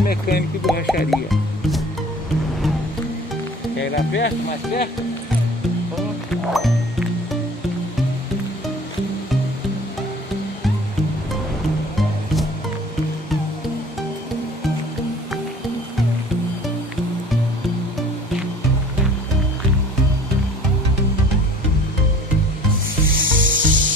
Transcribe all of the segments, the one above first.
mecânico mecânica e borracharia. Quer ir lá perto, mais perto? Vamos.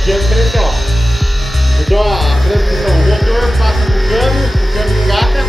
aqui é diferente. Então a transmissão, o motor passa no câmbio, o câmbio engata,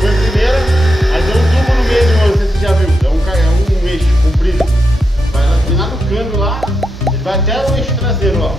foi em primeira, aí tem é um tubo no meio, não sei se você já viu, é um, é um eixo comprido. Vai lá no câmbio lá, ele vai até o eixo traseiro, ó.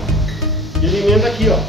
E ele emenda aqui, ó.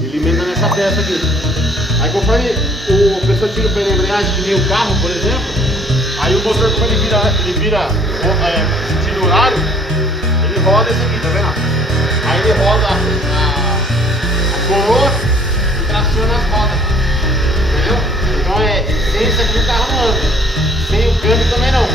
Ele emenda nessa peça aqui. Aí conforme o, pessoal tira o pé de embreagem, que nem o carro, por exemplo, aí o motor, quando ele vira, ele vira, é, horário, ele roda esse aqui, tá vendo? você roda a, a, coroa e traciona as rodas. Entendeu? Então é, sem isso aqui o carro não anda. Sem o câmbio também não.